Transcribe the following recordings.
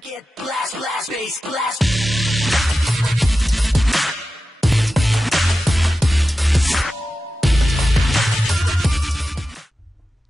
Get blast, blast, bass, blast.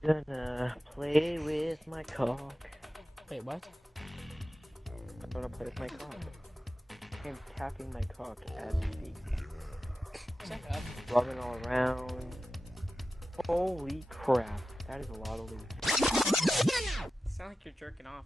Gonna play with my cock. Wait, what? I'm gonna play with my cock. I'm tapping my cock as we speak. Shut up. Rubbing all around. Holy crap. That is a lot of loot. Sound like you're jerking off.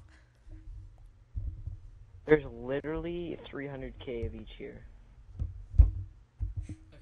There's literally 300k of each here. Okay,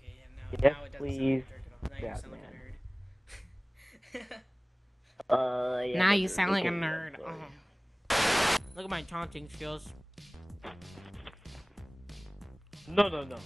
yeah, now, Yes, now it doesn't please, sound like you're. Now you sound like a nerd. Uh, yeah. now you sound like a nerd. that. Uh-huh. Look at my taunting skills. No, no, no.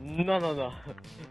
No, no, no.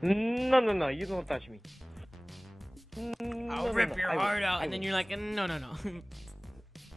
No, no, no. You don't touch me. No, I'll no, rip no. your I will. heart out, I and then you're like, no, no, no.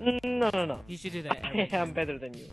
No, no, no. you should do that. I am better than you.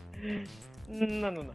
No, no, no.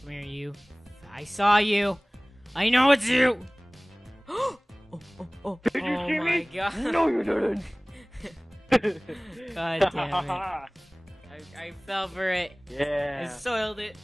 Come here, you. I saw you. I know it's you. oh, oh, oh. Did you oh see me? God. No, you didn't. God damn it. I, I fell for it. I yeah. soiled it.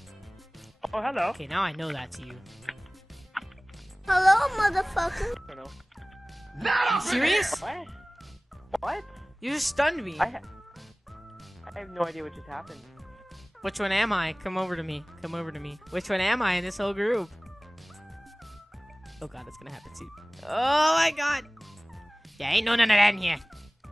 Oh, hello. Okay, now I know that's you. Hello, motherfucker. I don't know. You serious? What? What? You just stunned me. I, ha- I have no idea what just happened. Which one am I? Come over to me. Come over to me. Which one am I in this whole group? Oh god, it's gonna happen soon. Oh my god! Yeah, ain't no none of that in here.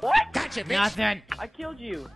What? Gotcha, bitch. Nothing. I killed you.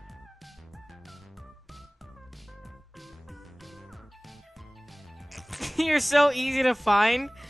You're so easy to find.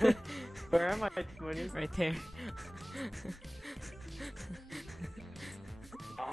Where am I, right there.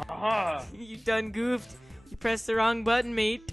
Ah. you done goofed. You pressed the wrong button, mate.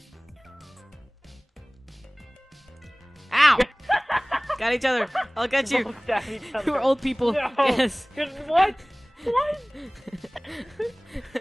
Ow! Got each other. I'll get you. Both stab each other. We're old people. No. Yes. What? What?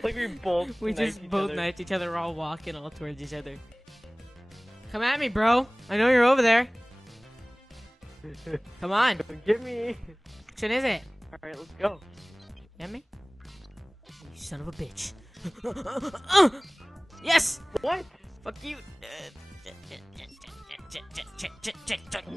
like we both. We just both other. knifed each other. We're all walking all towards each other. Come at me, bro. I know you're over there. Come on. Give me. Which one is it? All right, let's go. Get me? You son of a bitch. yes! What? Fuck you.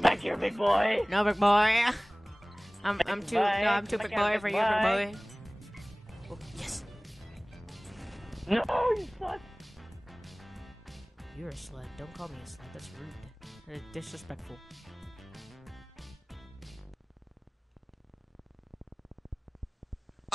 Back here, big boy. No, big boy. I'm I'm too no, I'm too big boy for you, big boy. Oh, yes. No, you slut. You're a slut. Don't call me a slut. That's rude. That's disrespectful.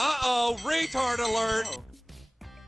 Uh-oh, retard alert. Oh,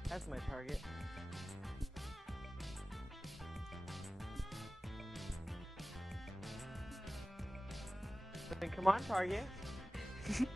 that's my target. Then come on, target.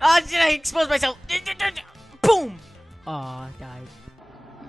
Ah, oh, did I expose myself? Boom! Aw, I died.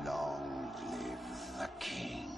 Long live the king.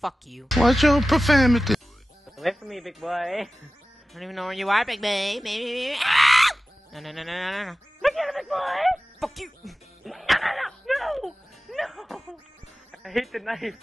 Fuck you. Watch your profanity. Away from me, big boy. I don't even know where you are, big babe. Baby, baby. Ah! No, no, no, no, no, no, no. Look at it, big boy. Fuck you. No, no, no, no. I hate the knife.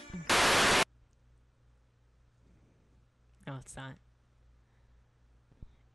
No, it's not.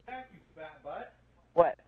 Thank you, fat butt. What?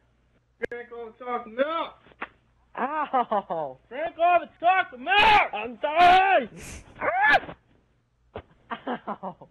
Drink all the chocolate milk. Ow! Drink all the chocolate milk. I'm sorry. Ow!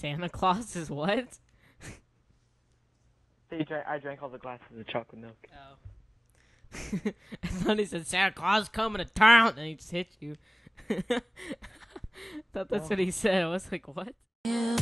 Santa Claus is what? He drank, I drank all the glasses of chocolate milk. Oh. I thought he said Santa Claus is coming to town, and he just hit you. thought that's what he said. I was like, what? You